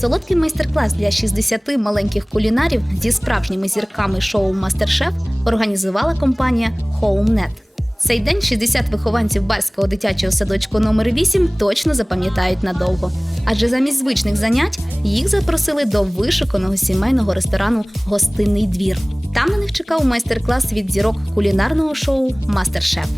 Солодкий майстер-клас для 60 маленьких кулінарів зі справжніми зірками шоу Мастер-шеф організувала компанія HomeNet. Цей день 60 вихованців барського дитячого садочку номер 8 точно запам'ятають надовго. Адже замість звичних занять їх запросили до вишуканого сімейного ресторану Гостинний двір. Там на них чекав майстер-клас від зірок кулінарного шоу Мастер-шеф.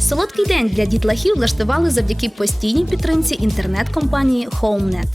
Солодкий день для дітлахів влаштували завдяки постійній підтримці інтернет-компанії HomeNet.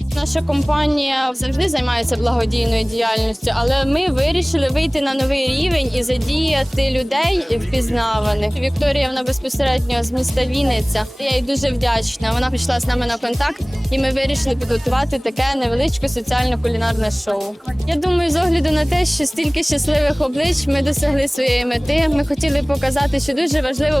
Наша компанія завжди займається благодійною діяльністю, але ми вирішили вийти на новий рівень і задіяти людей впізнаваних. Вікторія вона безпосередньо з міста Вінниця. Я їй дуже вдячна. Вона пішла з нами на контакт, і ми вирішили підготувати таке невеличке соціально-кулінарне шоу. Я думаю, з огляду на те, що стільки щасливих облич ми досягли своєї мети. Ми хотіли показати, що дуже важливо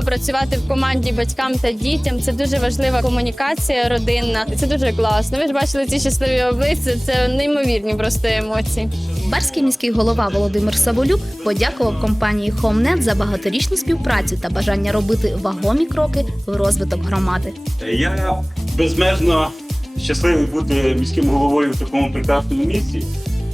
працювати в команді батькам та дітям. Це дуже важлива комунікація родинна. Це дуже класно. Ви ж бачили ці щасливі обличчя. Це неймовірні просто емоції. Барський міський голова Володимир Саволюк подякував компанії HomeNet за багаторічну співпрацю та бажання робити вагомі кроки в розвиток громади. Я безмежно щасливий бути міським головою в такому прекрасному місці.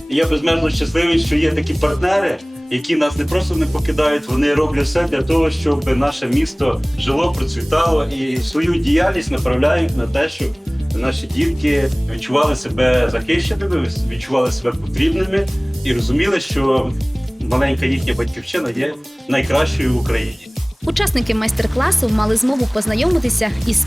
І я безмежно щасливий, що є такі партнери, які нас не просто не покидають, вони роблять все для того, щоб наше місто жило, процвітало і свою діяльність направляють на те, щоб наші дітки відчували себе захищеними, відчували себе потрібними і розуміли, що маленька їхня батьківщина є найкращою в Україні. Учасники майстер-класу мали змогу познайомитися із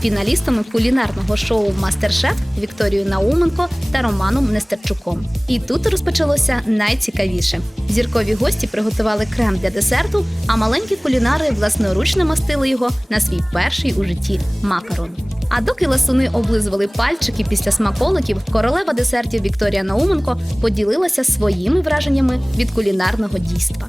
фіналістами кулінарного шоу Мастер-шеф Вікторією Науменко та Романом Нестерчуком. І тут розпочалося найцікавіше. Зіркові гості приготували крем для десерту, а маленькі кулінари власноручно намастили його на свій перший у житті макарон. А доки ласуни облизували пальчики після смаколиків, королева десертів Вікторія Науменко поділилася своїми враженнями від кулінарного дійства.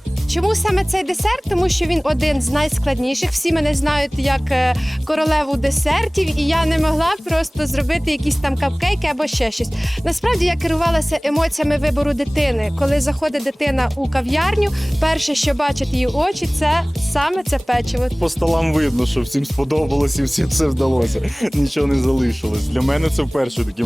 Чому саме цей десерт? Тому що він один з найскладніших. Всі мене знають як е, королеву десертів, і я не могла просто зробити якісь там капкейки або ще щось. Насправді я керувалася емоціями вибору дитини. Коли заходить дитина у кав'ярню, перше, що бачить її очі, це саме це печиво. По столам видно, що всім сподобалось і всім все вдалося. Нічого не залишилось. Для мене це вперше такий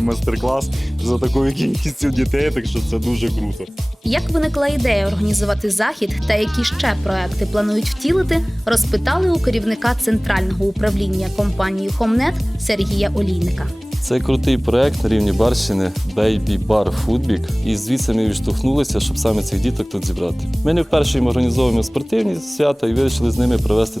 майстер-клас за такою кількістю дітей, так що це дуже круто. Як виникла ідея організувати захід та які ще проекти планують втілити, розпитали у керівника центрального управління компанії Хомнет Сергія Олійника. Це крутий проект на рівні Барщини Baby Bar Foodbig. І звідси ми відштовхнулися, щоб саме цих діток тут зібрати. Ми не вперше їм організовуємо спортивні свята і вирішили з ними провести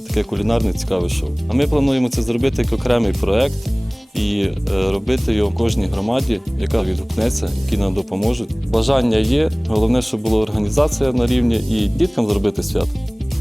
таке кулінарне цікаве шоу. А ми плануємо це зробити як окремий проект і е, робити його в кожній громаді, яка відгукнеться, які нам допоможуть. Бажання є. Головне, щоб була організація на рівні і діткам зробити свято.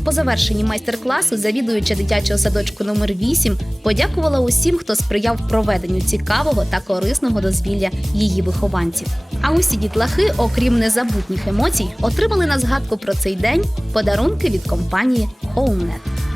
По завершенні майстер-класу завідуюча дитячого садочку номер 8 подякувала усім, хто сприяв проведенню цікавого та корисного дозвілля її вихованців. А усі дітлахи, окрім незабутніх емоцій, отримали на згадку про цей день подарунки від компанії HomeNet.